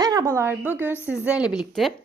Merhabalar, bugün sizlerle birlikte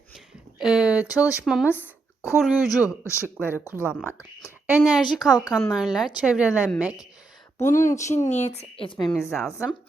e, çalışmamız koruyucu ışıkları kullanmak. Enerji kalkanlarla çevrelenmek. Bunun için niyet etmemiz lazım.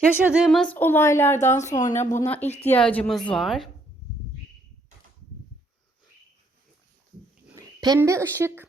Yaşadığımız olaylardan sonra buna ihtiyacımız var. Pembe ışık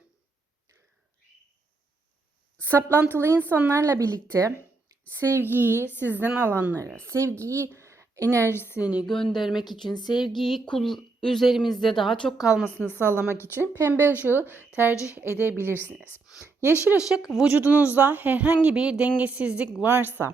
saplantılı insanlarla birlikte sevgiyi sizden alanlara, sevgiyi enerjisini göndermek için, sevgiyi kul üzerimizde daha çok kalmasını sağlamak için pembe ışığı tercih edebilirsiniz. Yeşil ışık vücudunuzda herhangi bir dengesizlik varsa,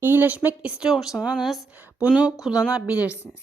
iyileşmek istiyorsanız bunu kullanabilirsiniz.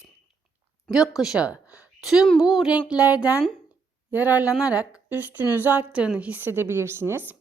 Gökkuşağı tüm bu renklerden yararlanarak üstünüze aktığını hissedebilirsiniz.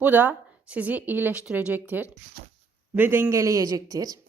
Bu da sizi iyileştirecektir ve dengeleyecektir.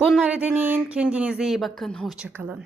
Bunları deneyin. Kendinize iyi bakın. Hoşçakalın.